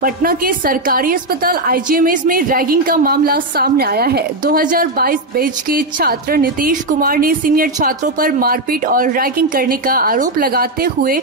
पटना के सरकारी अस्पताल आईजीएमएस में रैगिंग का मामला सामने आया है। 2022 बैच के छात्र नीतीश कुमार ने सीनियर छात्रों पर मारपीट और रैगिंग करने का आरोप लगाते हुए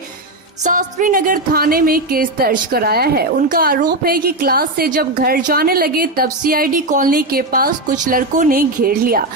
शास्त्री नगर थाने में केस दर्ज कराया है। उनका आरोप है कि क्लास से जब घर जाने लगे तब सीआईडी कॉलोनी के पास कुछ लड़कों ने घेर लिया।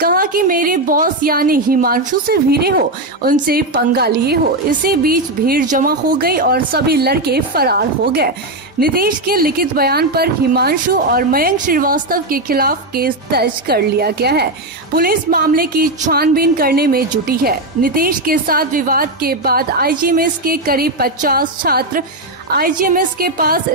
कहा कि मेरे बॉस यानी हिमांशु से भिड़े हो, उनसे पंगा लिए हो। इसी बीच भीड़ जमा हो गई और सभी लड़के फरार हो गए। नीतीश के लिखित बयान पर हिमांशु और मयंक श्रीवास्तव के खिलाफ केस दर्ज कर लिया गया है। पुलिस मामले की छानबीन करने में जुटी है। नीतीश के साथ विवाद के बाद आईजीएमएस के करीब 50 छात्र आईजीएमएस के पास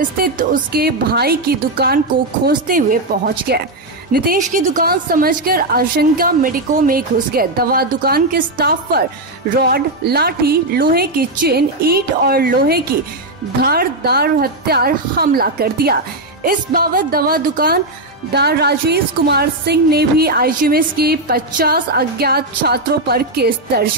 स्थित उसके भाई की दुकान को खोजते हुए पहुँच गए। नीतीश की दुकान समझकर आशंका मेडिको में घुस गए। दवा दुकान के स्टाफ पर रॉड, लाठी, लोहे की चेन, ईट और लोहे की धारदार हथियार हमला कर दिया। इस बाबत दवा दुकान दार राजेश कुमार सिंह ने भी आईजीएमएस के 50 अज्ञात छात्रों पर केस दर्ज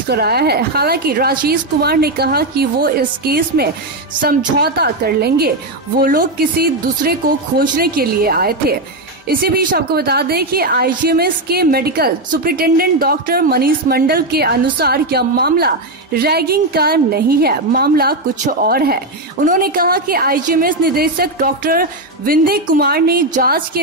कराया है। हालाँकि राजेश कुमार ने कहा कि वो इस केस में समझौता कर लेंगे। वो लोग किसी दूसरे को खोजने के लिए आए थे। इसी बीच आपको बता दें कि आईजीएमएस के medical superintendent doctor Manish Mandal के अनुसार यह मामला रैगिंग का नहीं है, मामला कुछ और है। उन्होंने कहा कि आईजीएमएस निदेशक डॉक्टर विंदे कुमार ने जाँच के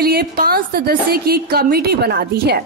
लिए पाँच सदस्य की कमेटी बना दी है।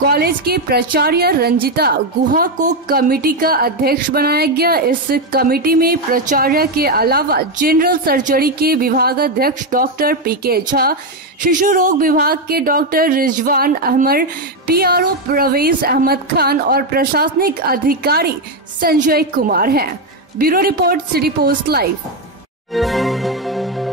कॉलेज की प्राचार्य रंजिता गुहा को कमेटी का अध्यक्ष बनाया गया। इस कमेटी में प्राचार्य के अलावा जनरल सर्जरी के विभाग अध्यक्ष डॉक्टर पी के झा, शिशु रोग विभाग के डॉक्टर रिजवान अहमद पीआरओ प्रवेश अहमद खान और प्रशासनिक अधिकारी संजय कुमार हैं। Bureau report, city post live.